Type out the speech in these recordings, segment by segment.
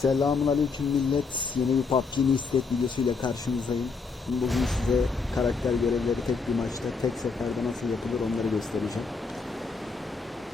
Selamun Aleyküm millet. Yeni bir PUBG istek videosuyla karşınızdayım. Bugün size karakter görevleri tek bir maçta tek seferde nasıl yapılır onları göstereceğim.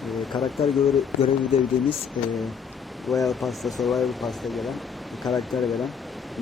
Ee, karakter görevi, görevi dediğimiz e, Royal Pass'ta, Survival Pass'ta gelen karakter veren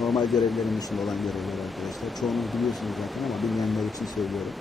normal görevlerin dışında olan görevler arkadaşlar. Çoğunuz biliyorsunuz zaten ama bilmeyenler için söylüyorum.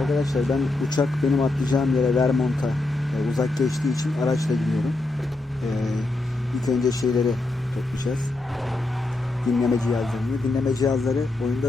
Arkadaşlar ben uçak benim atlayacağım yere Vermont'a e, uzak geçtiği için araçla gidiyorum. E, ilk önce şeyleri toplayacağız. Dinleme cihazlarını. Dinleme cihazları oyunda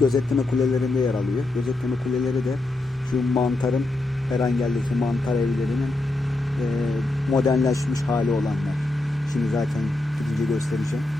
gözetleme kulelerinde yer alıyor. Gözetleme kuleleri de şu mantarın her engeldeki mantar evlerinin e, modernleşmiş hali olanlar. Şimdi zaten gidince göstereceğim.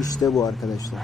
İşte bu arkadaşlar.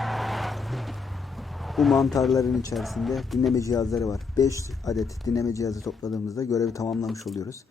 Bu mantarların içerisinde dinleme cihazları var. 5 adet dinleme cihazı topladığımızda görevi tamamlamış oluyoruz.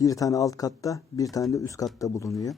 Bir tane alt katta, bir tane de üst katta bulunuyor.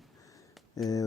Ee,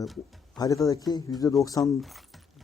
haritadaki %90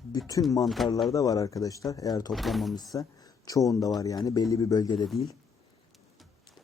bütün mantarlarda var arkadaşlar. Eğer toplanmamışsa çoğunda var yani belli bir bölgede değil.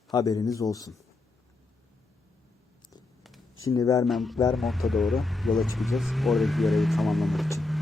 Haberiniz olsun. Şimdi Vermont, Vermont'a doğru yola çıkacağız. Oradaki görevi tamamlamak için.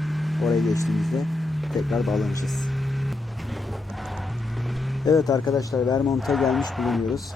Oraya geçtiğimizde tekrar bağlanacağız. Evet arkadaşlar Vermont'a gelmiş bulunuyoruz.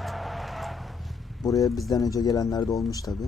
Buraya bizden önce gelenler de olmuş tabi.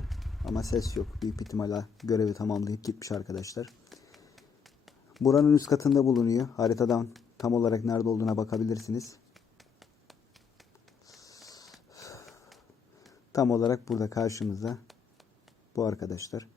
Ama ses yok. Büyük ihtimalle görevi tamamlayıp gitmiş arkadaşlar. Buranın üst katında bulunuyor. Haritadan tam olarak nerede olduğuna bakabilirsiniz. Tam olarak burada karşımızda bu arkadaşlar.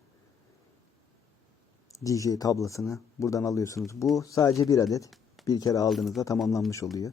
DJ tablasını buradan alıyorsunuz. Bu sadece bir adet. Bir kere aldığınızda tamamlanmış oluyor.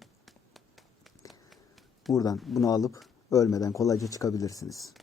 Buradan bunu alıp ölmeden kolayca çıkabilirsiniz.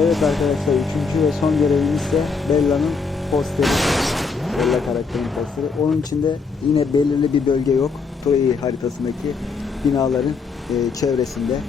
Evet arkadaşlar üçüncü ve son görevimiz de Bella'nın posteri. Bella karakterin posteri. Onun içinde yine belirli bir bölge yok. Toei haritasındaki binaların e, çevresinde,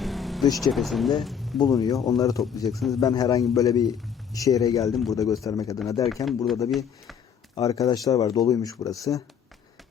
dış cephesinde bulunuyor. Onları toplayacaksınız. Ben herhangi böyle bir şehre geldim burada göstermek adına derken burada da bir arkadaşlar var. Doluymuş burası.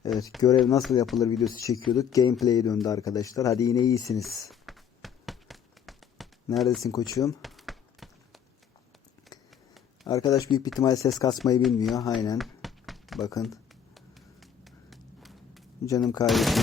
Evet görev nasıl yapılır videosu çekiyorduk. Gameplay'e döndü arkadaşlar. Hadi yine iyisiniz. Neredesin koçum? Arkadaş büyük bir ihtimal ses kasmayı bilmiyor. Aynen. Bakın. Canım kardeşim.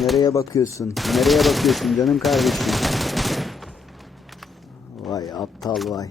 Nereye bakıyorsun? Nereye bakıyorsun canım kardeşim? Vay aptal vay.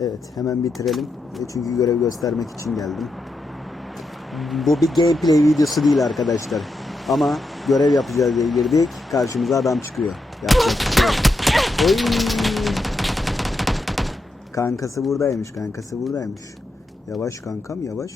Evet hemen bitirelim. Çünkü görev göstermek için geldim. Bu bir gameplay videosu değil arkadaşlar. Ama görev yapacağız diye girdik. Karşımıza adam çıkıyor. Şey. Oy! Kankası buradaymış. Kankası buradaymış. Yavaş kankam yavaş.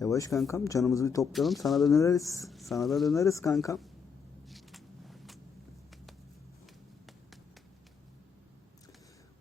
Yavaş kankam canımızı bir toplayalım. Sana da döneriz. Sana da döneriz kankam.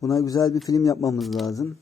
Buna güzel bir film yapmamız lazım.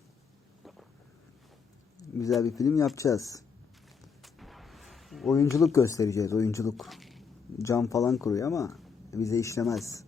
Güzel bir film yapacağız. Oyunculuk göstereceğiz. Oyunculuk. Cam falan kuruyor ama bize işlemez.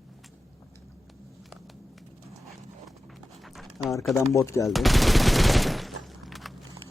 Arkadan bot geldi.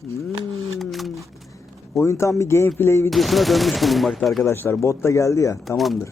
Hmm. Oyun tam bir gameplay videosuna dönmüş bulunmakta arkadaşlar. Bot da geldi ya. Tamamdır.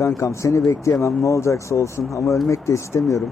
Kankam seni bekleyemem ne olacaksa olsun ama ölmek de istemiyorum.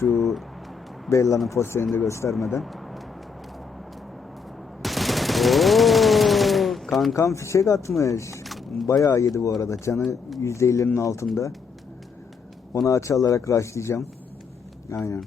Şu Bella'nın posterini de göstermeden. Oo, kankam fişek atmış. Bayağı yedi bu arada. Canı %50'nin altında. Onu açı alarak rushlayacağım. Aynen.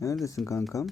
Neredesin kankam?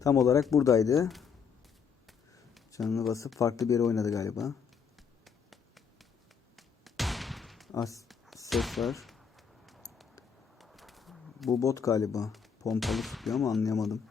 Tam olarak buradaydı. Canını basıp farklı bir yere oynadı galiba. Az ses var. Bu bot galiba. Pompalı sıkıyor ama anlayamadım.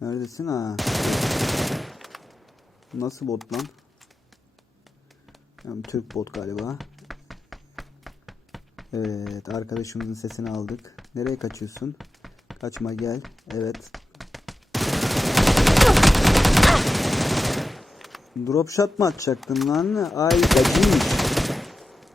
Neredesin ha? Nasıl bot lan? Yani Türk bot galiba. Evet arkadaşımızın sesini aldık. Nereye kaçıyorsun? Kaçma gel. Evet. Drop shot mı atacaktın lan? Ay gacım.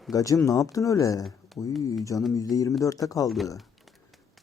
Gacım ne yaptın öyle? Uy canım %24'te kaldı.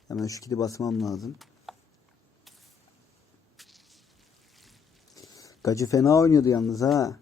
Hemen şu kiti basmam lazım. Gacı fena oynuyordu yalnız ha.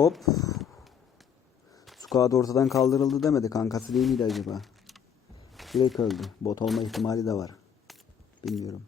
Hop. Squad ortadan kaldırıldı demedi. Kankası değil miydi acaba? Direkt öldü. Bot olma ihtimali de var. Bilmiyorum.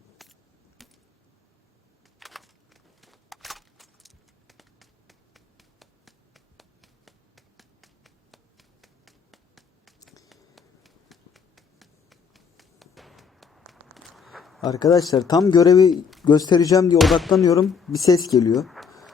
Arkadaşlar tam görevi göstereceğim diye odaklanıyorum. Bir ses geliyor.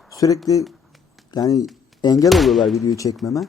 Sürekli yani engel oluyorlar videoyu çekmeme.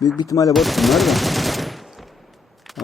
Büyük bir ihtimalle bot bunlar da.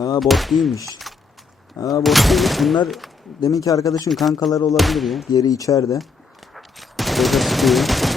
Aa bot değilmiş. Aa bot değilmiş. Bunlar deminki arkadaşın kankaları olabilir ya. Diğeri içeride. Orada tutuyor.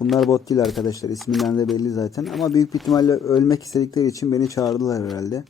Bunlar bot değil arkadaşlar. İsminden de belli zaten. Ama büyük bir ihtimalle ölmek istedikleri için beni çağırdılar herhalde.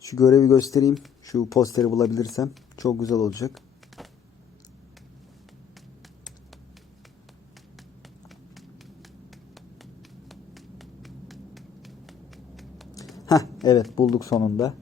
Şu görevi göstereyim. Şu posteri bulabilirsem. Çok güzel olacak. Evet bulduk sonunda.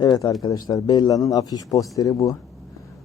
Evet arkadaşlar Bella'nın afiş posteri bu.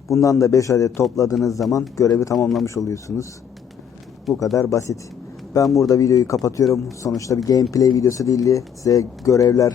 Bundan da 5 adet topladığınız zaman görevi tamamlamış oluyorsunuz. Bu kadar basit. Ben burada videoyu kapatıyorum. Sonuçta bir gameplay videosu değildi. Size görevler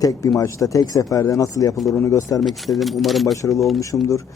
tek bir maçta, tek seferde nasıl yapılır onu göstermek istedim. Umarım başarılı olmuşumdur.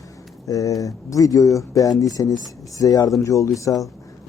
Ee, bu videoyu beğendiyseniz, size yardımcı olduysa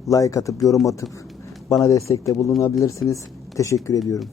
like atıp, yorum atıp bana destekte bulunabilirsiniz. Teşekkür ediyorum.